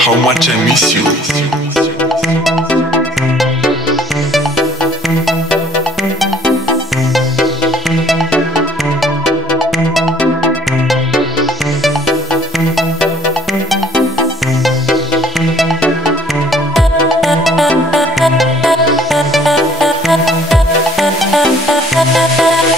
How much I miss you.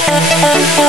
How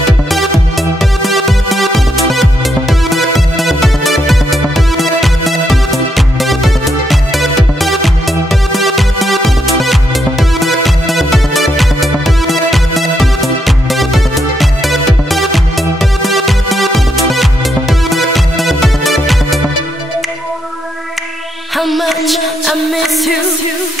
Much I miss you.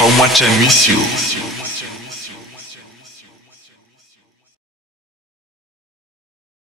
How much I miss you.